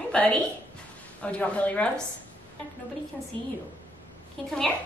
Hi, buddy. Oh, do you want belly rubs? Heck, nobody can see you. Can you come here?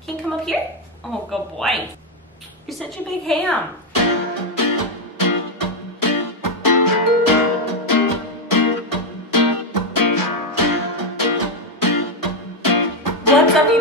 Can you come up here? Oh, good boy. You're such a big ham.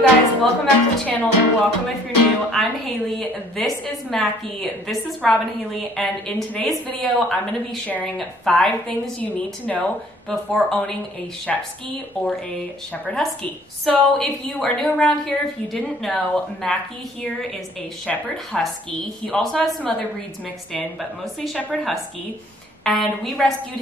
Guys? Welcome back to the channel or welcome if you're new. I'm Haley, this is Mackey, this is Rob and Haley, and in today's video I'm to be sharing five things you need to know before owning a Shepsky or a Shepherd Husky. So if you are new around here, if you didn't know, Mackey here is a Shepherd Husky. He also has some other breeds mixed in, but mostly Shepherd Husky and we rescued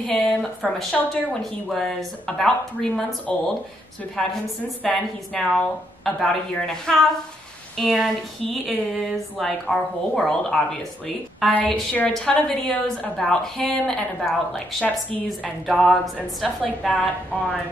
him from a shelter when he was about three months old. So we've had him since then. He's now about a year and a half and he is like our whole world, obviously. I share a ton of videos about him and about like Shepskis and dogs and stuff like that on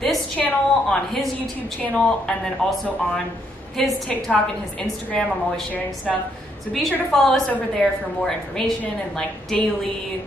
this channel, on his YouTube channel, and then also on his TikTok and his Instagram. I'm always sharing stuff. So be sure to follow us over there for more information and like daily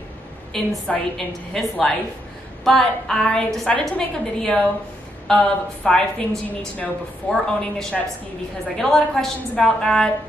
insight into his life. But I decided to make a video of five things you need to know before owning a Shepsky because I get a lot of questions about that.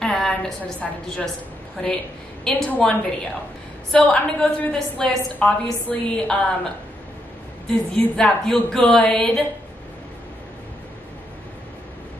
And so I decided to just put it into one video. So I'm gonna go through this list. Obviously, um, does that feel good?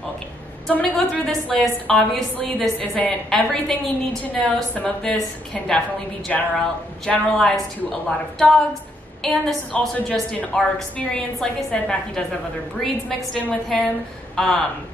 Okay. So I'm gonna go through this list. Obviously, this isn't everything you need to know. Some of this can definitely be general generalized to a lot of dogs. And this is also just in our experience. Like I said, Mackey does have other breeds mixed in with him. Um,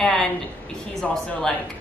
and he's also like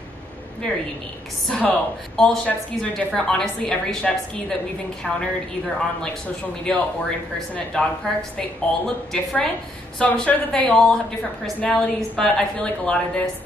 very unique. So all Shepskis are different. Honestly, every Shepsky that we've encountered either on like social media or in person at dog parks, they all look different. So I'm sure that they all have different personalities, but I feel like a lot of this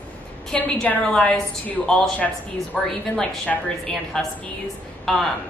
can be generalized to all Shepskis or even like Shepherds and Huskies. Um,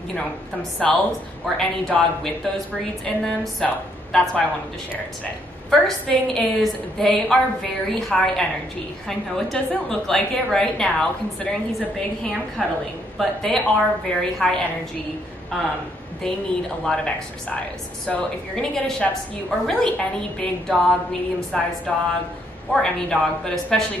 you know, themselves or any dog with those breeds in them. So that's why I wanted to share it today. First thing is they are very high energy. I know it doesn't look like it right now considering he's a big ham cuddling, but they are very high energy. Um, they need a lot of exercise. So if you're gonna get a Shepsky or really any big dog, medium sized dog, or any dog, but especially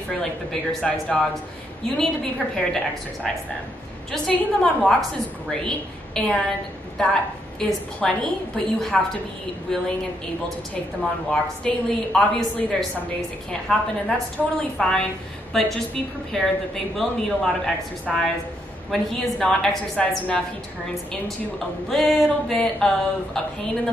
for like the bigger sized dogs, you need to be prepared to exercise them. Just taking them on walks is great and that is plenty, but you have to be willing and able to take them on walks daily. Obviously, there's some days it can't happen, and that's totally fine, but just be prepared that they will need a lot of exercise. When he is not exercised enough, he turns into a little bit of a pain in the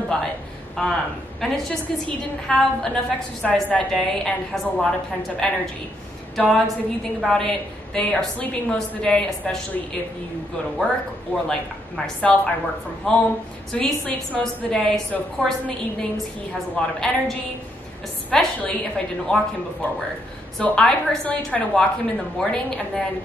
butt. Um, and it's just because he didn't have enough exercise that day and has a lot of pent up energy. Dogs, if you think about it, they are sleeping most of the day, especially if you go to work or like myself, I work from home. So he sleeps most of the day. So of course in the evenings, he has a lot of energy, especially if I didn't walk him before work. So I personally try to walk him in the morning and then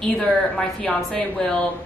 either my fiance will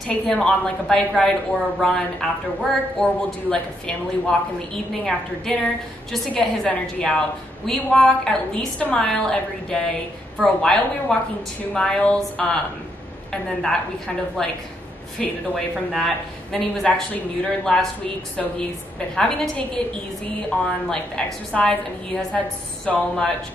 take him on like a bike ride or a run after work, or we'll do like a family walk in the evening after dinner just to get his energy out. We walk at least a mile every day. For a while, we were walking two miles, um, and then that we kind of like faded away from that. Then he was actually neutered last week, so he's been having to take it easy on like the exercise, and he has had so much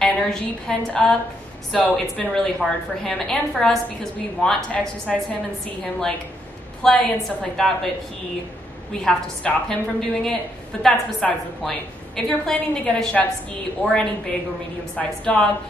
energy pent up so it's been really hard for him and for us because we want to exercise him and see him like play and stuff like that, but he we have to stop him from doing it. But that's besides the point. If you're planning to get a Shepsky or any big or medium sized dog,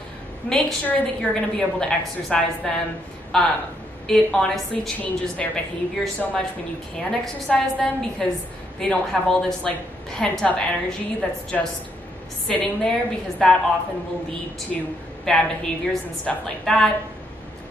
make sure that you're going to be able to exercise them. Um, it honestly changes their behavior so much when you can exercise them because they don't have all this like pent up energy that's just sitting there because that often will lead to bad behaviors and stuff like that.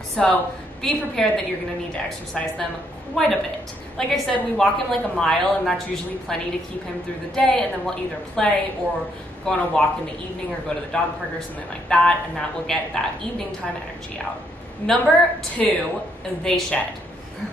So be prepared that you're gonna need to exercise them quite a bit. Like I said, we walk him like a mile and that's usually plenty to keep him through the day and then we'll either play or go on a walk in the evening or go to the dog park or something like that and that will get that evening time energy out. Number two, they shed.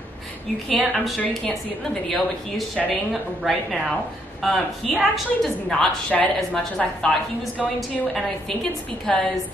You can't, I'm sure you can't see it in the video, but he is shedding right now. Um, he actually does not shed as much as I thought he was going to and I think it's because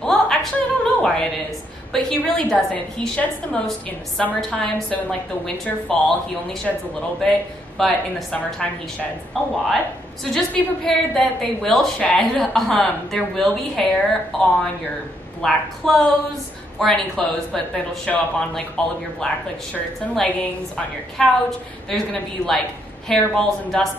well, actually, I don't know why it is, but he really doesn't. He sheds the most in the summertime, so in like the winter, fall, he only sheds a little bit. but in the summertime he sheds a lot. So just be prepared that they will shed. Um, there will be hair on your black clothes or any clothes, but it'll show up on like all of your black like shirts and leggings on your couch. There's gonna be like hairballs and dust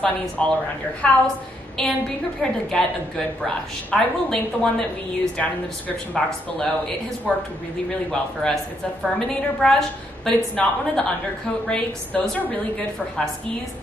bunnies all around your house and be prepared to get a good brush. I will link the one that we use down in the description box below. It has worked really, really well for us. It's a Furminator brush, but it's not one of the undercoat rakes. Those are really good for Huskies.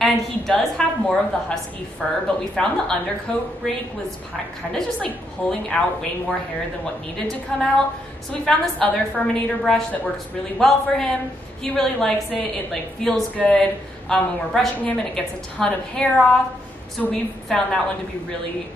And he does have more of the husky fur, but we found the undercoat rake was kind of just like pulling out way more hair than what needed to come out. So we found this other Furminator brush that works really well for him. He really likes it. It like feels good um, when we're brushing him and it gets a ton of hair off. So we've found that one to be really,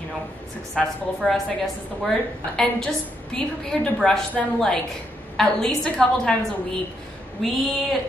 you know, successful for us, I guess is the word. And just be prepared to brush them like at least a couple times a week. We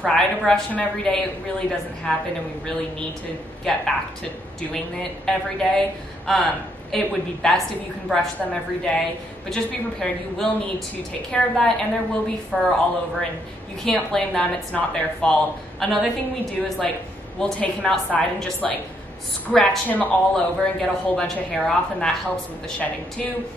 try to brush him every day, it really doesn't happen, and we really need to get back to doing it every day. Um, it would be best if you can brush them every day, but just be prepared. You will need to take care of that, and there will be fur all over, and you can't blame them. It's not their fault. Another thing we do is like we'll take him outside and just like scratch him all over and get a whole bunch of hair off, and that helps with the shedding too,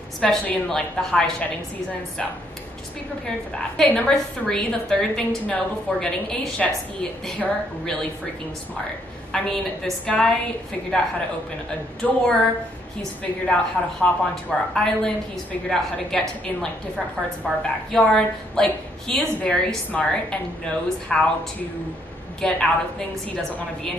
especially in like the high shedding season. So just be prepared for that. Okay, number three, the third thing to know before getting a Shepsky, they are really freaking smart. I mean, this guy figured out how to open a door. He's figured out how to hop onto our island. He's figured out how to get to in like different parts of our backyard. Like he is very smart and knows how to get out of things he doesn't want to be in.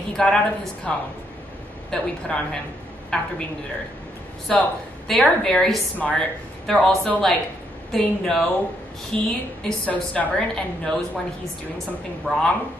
He got out of his cone that we put on him after being neutered. So they are very smart. They're also like they know he is so stubborn and knows when he's doing something wrong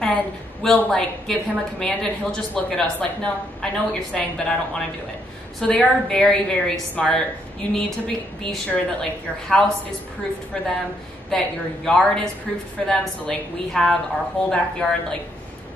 and we'll like give him a command and he'll just look at us like no i know what you're saying but i don't want to do it. So they are very very smart. You need to be, be sure that like your house is proofed for them that your yard is proofed for them. So like we have our whole backyard like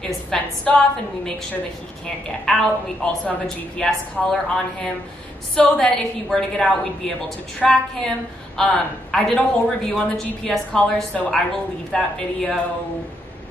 is fenced off and we make sure that he can't get out. We also have a gps collar on him. So that if he were to get out we'd be able to track him. Um, I did a whole review on the GPS collar, so I will leave that video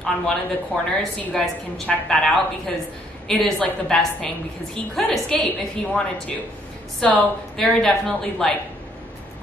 on one of the corners so you guys can check that out because it is like the best thing because he could escape if he wanted to. So there are definitely like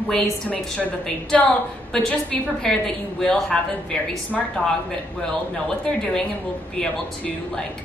ways to make sure that they don't, but just be prepared that you will have a very smart dog that will know what they're doing and will be able to like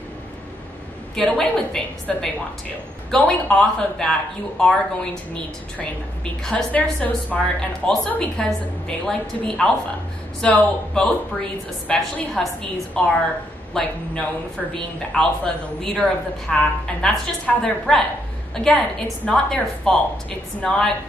get away with things that they want to. Going off of that, you are going to need to train them because they're so smart and also because they like to be alpha. So both breeds, especially Huskies, are like known for being the alpha, the leader of the pack, and that's just how they're bred. Again, it's not their fault. It's not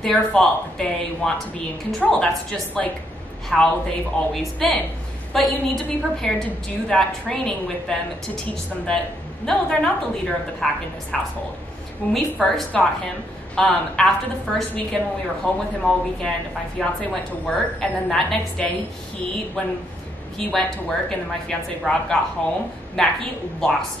their fault that they want to be in control. That's just like how they've always been. But you need to be prepared to do that training with them to teach them that no, they're not the leader of the pack in this household. When we first got him, um, after the first weekend when we were home with him all weekend, my fiance went to work, and then that next day, he when he went to work, and then my fiance Rob got home, Mackey lost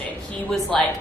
it. He was like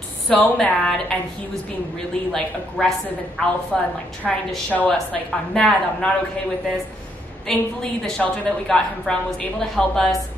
so mad, and he was being really like aggressive and alpha, and like trying to show us like I'm mad, I'm not okay with this. Thankfully, the shelter that we got him from was able to help us,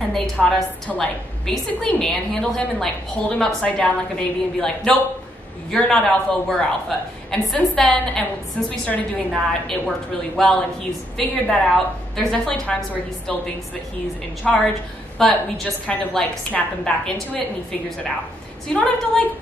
and they taught us to like basically manhandle him and like hold him upside down like a baby and be like, nope, you're not alpha, we're alpha. And since then, and since we started doing that, it worked really well and he's figured that out. There's definitely times where he still thinks that he's in charge, but we just kind of like snap him back into it and he figures it out. So you don't have to like,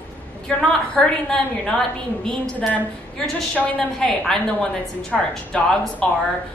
you're not hurting them, you're not being mean to them, you're just showing them, hey, I'm the one that's in charge. Dogs are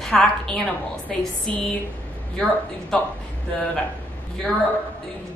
pack animals. They see your, the, the, you're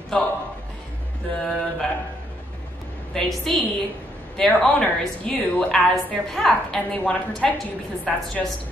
the, the, they see their owners, you, as their pack, and they want to protect you because that's just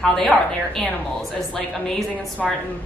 how they are. They're animals, as like amazing and smart and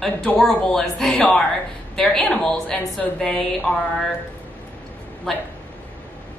adorable as they are. They're animals, and so they are like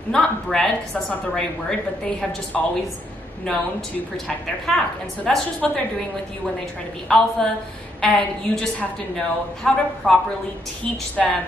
not bred because that's not the right word, but they have just always known to protect their pack. And so that's just what they're doing with you when they try to be alpha. And you just have to know how to properly teach them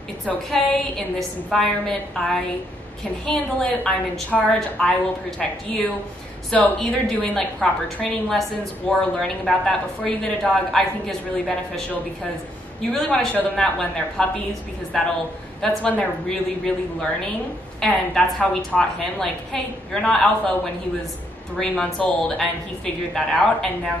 it's okay in this environment. I can handle it. I'm in charge. I will protect you. So either doing like proper training lessons or learning about that before you get a dog, I think is really beneficial because you really want to show them that when they're puppies because that'll that's when they're really really learning and that's how we taught him like hey you're not alpha when he was three months old and he figured that out and now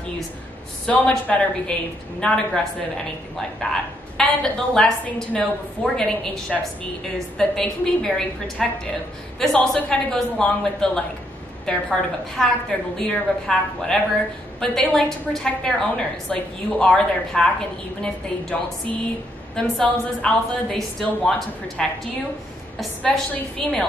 he's so much better behaved not aggressive anything like that and the last thing to know before getting a Shepsky is that they can be very protective. This also kind of goes along with the like, they're part of a pack, they're the leader of a pack, whatever, but they like to protect their owners. Like, you are their pack, and even if they don't see themselves as alpha, they still want to protect you, especially female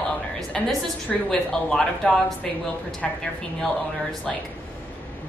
owners. And this is true with a lot of dogs. They will protect their female owners like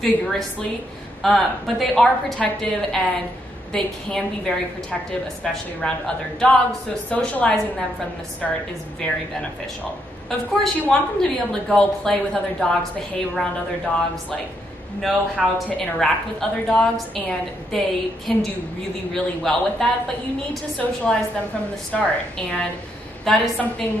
vigorously, um, but they are protective and they can be very protective, especially around other dogs, so socializing them from the start is very beneficial. Of course, you want them to be able to go play with other dogs, behave around other dogs, like know how to interact with other dogs, and they can do really, really well with that, but you need to socialize them from the start. And that is something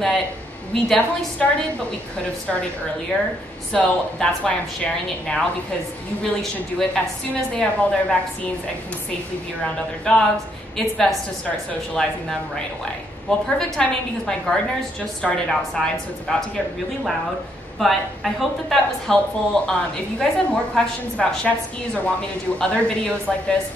that we definitely started, but we could have started earlier. So that's why I'm sharing it now because you really should do it as soon as they have all their vaccines and can safely be around other dogs. It's best to start socializing them right away. Well, perfect timing because my gardeners just started outside, so it's about to get really loud. But I hope that that was helpful. Um, if you guys have more questions about Shepskis or want me to do other videos like this,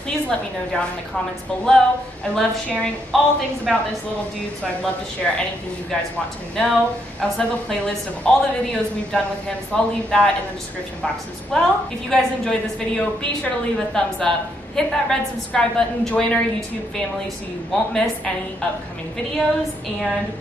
please let me know down in the comments below. I love sharing all things about this little dude, so I'd love to share anything you guys want to know. I also have a playlist of all the videos we've done with him, so I'll leave that in the description box as well. If you guys enjoyed this video, be sure to leave a thumbs up hit that red subscribe button, join our YouTube family so you won't miss any upcoming videos, and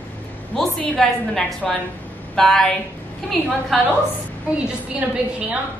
we'll see you guys in the next one. Bye. Come here, you want cuddles? Are you just being a big ham?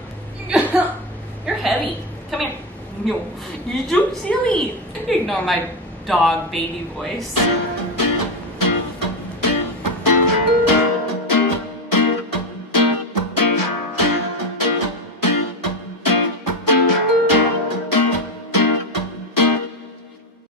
You're heavy. Come here. No, you're too silly. Ignore my dog baby voice.